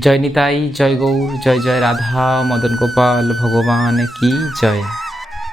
জয় নিতাই, জয় গৌর, জয় জয় রাধা, মদন গোপাল, ভগবান কি জয়।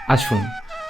আসুন,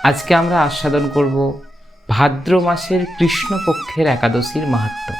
আজকে আমরা আস্বাদন করব ভাদ্র মাসের কৃষ্ণপক্ষের একাদশীর মাহাত্ম।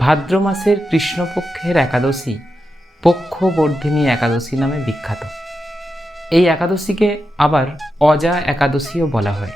ভাদ্র মাসের কৃষ্ণপক্ষের একাদশী পক্ষবর্ধিনী একাদশী নামে বিখ্যাত। এই একাদশীকে আবার অজা একাদশীও বলা হয়।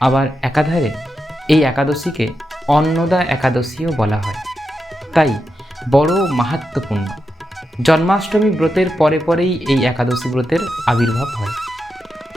আবার একাধারে এই একাদশীকে অন্নদা একাদশীও বলা হয়। তাই বড় মাহাত্মপূর্ণ জন্মাষ্টমী ব্রতের পরে পরেই এই একাদশী ব্রতের আবির্ভাব হয়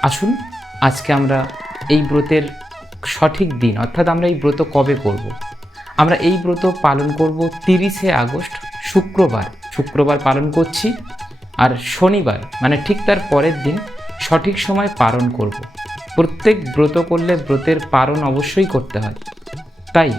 আসুন, আজকে আমরা এই ব্রতের সঠিক দিন, অর্থাৎ আমরা এই ব্রত কবে করব। আমরা এই ব্রত পালন করব তিরিশে আগস্ট, শুক্রবার শুক্রবার পালন করছি আর শনিবার মানে ঠিক তার পরের দিন সঠিক সময় পালন করব। প্রত্যেক ব্রত করলে ব্রতের পালন অবশ্যই করতে হয় তাই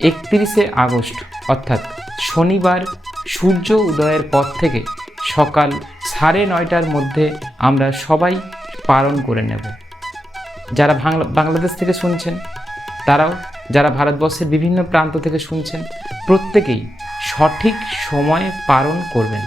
একত্রিশে আগস্ট, অর্থাৎ শনিবার সূর্য উদয়ের পর থেকে সকাল সাড়ে নয়টার মধ্যে আমরা সবাই পালন করে নেব। যারা বাংলা, বাংলাদেশ থেকে শুনছেন, তারাও যারা ভারতবর্ষের বিভিন্ন প্রান্ত থেকে শুনছেন, প্রত্যেকেই সঠিক সময়ে পালন করবেন।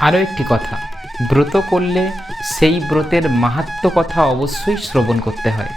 আরও একটি কথা, ব্রত করলে সেই ব্রতের মাহাত্ম কথা অবশ্যই শ্রবণ করতে হয়।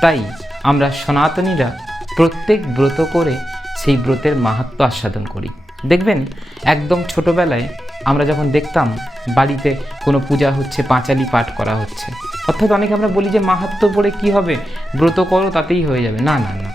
তাই আমরা সনাতনীরা প্রত্যেক ব্রত করে সেই ব্রতের মাহাত্ম আস্বাদন করি। দেখবেন, একদম ছোটবেলায় আমরা যখন দেখতাম বাড়িতে কোনো পূজা হচ্ছে, পাঁচালি পাঠ করা হচ্ছে। অর্থাৎ অনেকে আমরা বলি যে, মাহাত্ম পড়ে কি হবে? ব্রত করো, তাতেই হয়ে যাবে। না না না।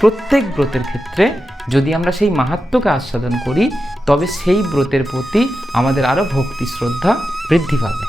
প্রত্যেক ব্রতের ক্ষেত্রে যদি আমরা সেই মাহাত্মকে আস্বাদন করি, তবে সেই ব্রতের প্রতি আমাদের আরও ভক্তি, শ্রদ্ধা বৃদ্ধি পাবে।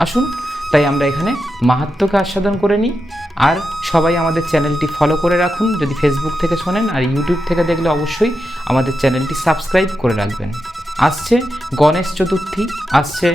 আসুন, তাই আমরা এখানে মাহাত্মকে আস্বাদন করে নিই। আর সবাই আমাদের চ্যানেলটি ফলো করে রাখুন, যদি ফেসবুক থেকে শোনেন আর ইউটিউব থেকে দেখলে অবশ্যই আমাদের চ্যানেলটি সাবস্ক্রাইব করে রাখবেন। আসছে গণেশ চতুর্থী, আসছে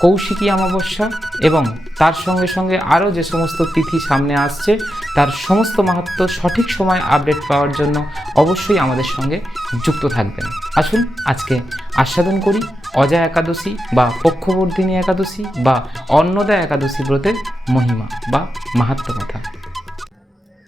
কৌশিকী অমাবস্যা এবং তার সঙ্গে সঙ্গে আরও যে সমস্ত তিথি সামনে আসছে, তার সমস্ত মাহাত্ম সঠিক সময় আপডেট পাওয়ার জন্য অবশ্যই আমাদের সঙ্গে যুক্ত থাকবেন। আসুন, আজকে আস্বাদন করি। অজা একাদশী বা পক্ষবর্ধিনী একাদশী বা অন্নদা একাদশী ব্রতের মহিমা বা মাহাত্ম কথা।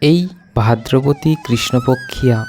এই ভাদ্রবতী কৃষ্ণপক্ষিয়া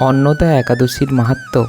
অন্নদা একাদশীর মাহাত্ম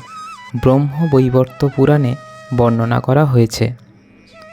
ব্রহ্মবৈবর্ত পুরাণে বর্ণনা করা হয়েছে।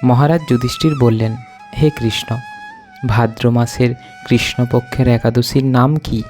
মহারাজ যুধিষ্ঠির বললেন, হে কৃষ্ণ, ভাদ্র মাসের কৃষ্ণপক্ষের একাদশীর নাম কি?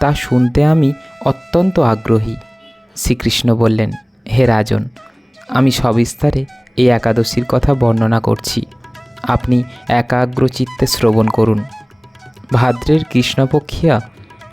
তা শুনতে আমি অত্যন্ত আগ্রহী। শ্রীকৃষ্ণ বললেন, হে রাজন আমি সবিস্তারে এই একাদশীর কথা বর্ণনা করছি। আপনি একাগ্র চিত্তে শ্রবণ করুন। ভাদ্রের কৃষ্ণপক্ষিয়া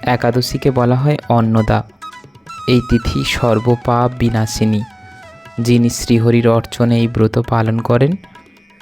একাদশীকে বলা হয় অন্নদা। এই তিথি সর্বপাপ বিনাশিনী যিনি শ্রীহরির অর্চনে এই ব্রত পালন করেন,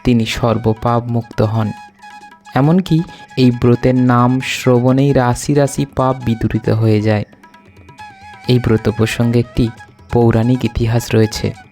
তিনি সর্বপাপ মুক্ত হন। এমনকি এই ব্রতের নাম শ্রবণেই রাশি রাশি পাপ বিদূরিত হয়ে যায়। এই ব্রত প্রসঙ্গে একটি পৌরাণিক ইতিহাস রয়েছে।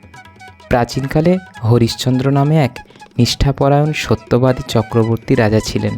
প্রাচীনকালে হরিশ্চন্দ্র নামে এক নিষ্ঠাপরায়ণ সত্যবাদী চক্রবর্তী রাজা ছিলেন।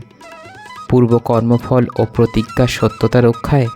পূর্ব কর্মফল ও প্রতিজ্ঞা সত্যতা রক্ষায়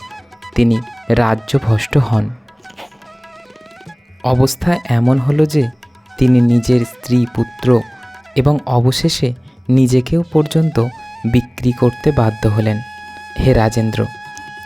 তিনি রাজ্য রাজ্যভ্রষ্ট হন। অবস্থা এমন হলো যে, তিনি নিজের স্ত্রী, পুত্র এবং অবশেষে নিজেকেও পর্যন্ত বিক্রি করতে বাধ্য হলেন। হে রাজেন্দ্র,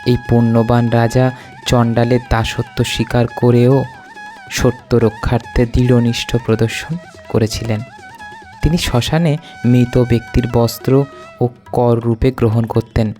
এই পুণ্যবান রাজা চণ্ডালের দাসত্ব স্বীকার করেও সত্য রক্ষার্থে দৃঢ়নিষ্ঠ প্রদর্শন করেছিলেন। তিনি শ্মশানে মৃত ব্যক্তির বস্ত্র ও কর রূপে গ্রহণ করতেন।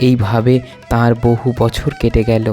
এইভাবে তার বহু বছর কেটে গেল।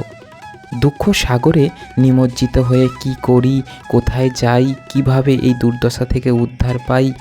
দুঃখ সাগরে নিমজ্জিত হয়ে কি করি, কোথায় যাই, কীভাবে এই দুর্দশা থেকে উদ্ধার পাই,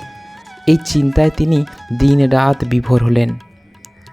এই চিন্তায় তিনি দিন রাত বিভোর হলেন।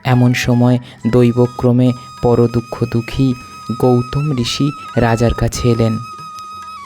এমন সময় দৈবক্রমে পরদুঃখ দুঃখী গৌতম ঋষি রাজার কাছে এলেন।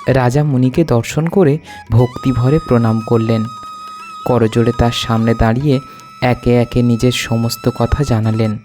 রাজা মুনিকে দর্শন করে ভক্তিভরে প্রণাম করলেন। করজোড়ে তার সামনে দাঁড়িয়ে একে একে নিজের সমস্ত কথা জানালেন।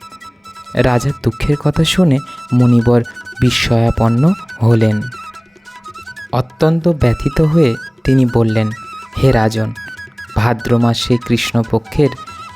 রাজার দুঃখের কথা শুনে মুনিবর বিস্ময়াপন্ন হলেন। অত্যন্ত ব্যথিত হয়ে তিনি বললেন, হে রাজন, ভাদ্র মাসে কৃষ্ণপক্ষের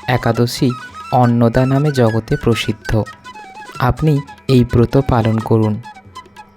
একাদশী অন্নদা নামে জগতে প্রসিদ্ধ। আপনি এই ব্রত পালন করুন।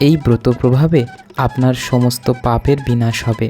এই ব্রত প্রভাবে আপনার সমস্ত পাপের বিনাশ হবে।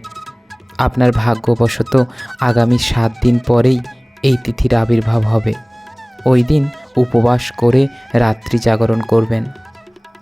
আপনার ভাগ্যবশত আগামী সাত দিন পরেই এই তিথির আবির্ভাব হবে। ওই দিন উপবাস করে রাত্রি জাগরণ করবেন।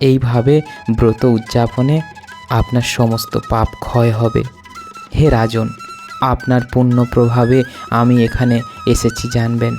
এইভাবে ব্রত উদযাপনে আপনার সমস্ত পাপ ক্ষয় হবে। হে রাজন, আপনার পুণ্য প্রভাবে আমি এখানে এসেছি জানবেন।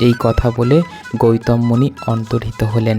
এই কথা বলে গৌতম মুনি অন্তর্হিত হলেন।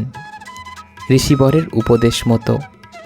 ঋষিবরের উপদেশ মতো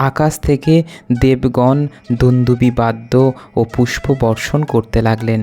আকাশ থেকে দেবগণ দুন্দুবি বাদ্য ও পুষ্প বর্ষণ করতে লাগলেন।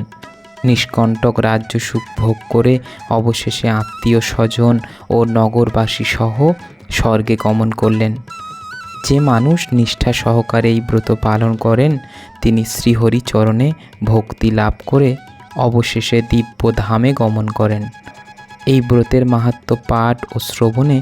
নিষ্কণ্টক রাজ্য সুখ ভোগ করে অবশেষে আত্মীয় স্বজন ও নগরবাসী সহ স্বর্গে গমন করলেন। যে মানুষ নিষ্ঠা সহকারে এই ব্রত পালন করেন, তিনি শ্রীহরি চরণে ভক্তি লাভ করে অবশেষে দিব্য ধামে গমন করেন। এই ব্রতের মাহাত্ম্য পাঠ ও শ্রবণে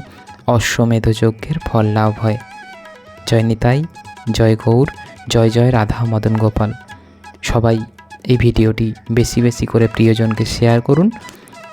অশ্বমেধ যজ্ঞের ফল লাভ হয়। জয় নিতাই জয় গৌর, জয় জয় রাধা মদন গোপাল। সবাই এই ভিডিওটি বেশি বেশি করে প্রিয়জনকে শেয়ার করুন।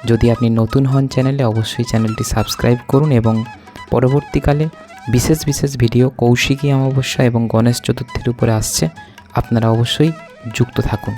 যদি আপনি নতুন হন চ্যানেলে, অবশ্যই চ্যানেলটি সাবস্ক্রাইব করুন এবং পরবর্তীকালে বিশেষ বিশেষ ভিডিও কৌশিকী অমাবস্যা এবং গণেশ চতুর্থীর উপরে আসছে, আপনারা অবশ্যই যুক্ত থাকুন।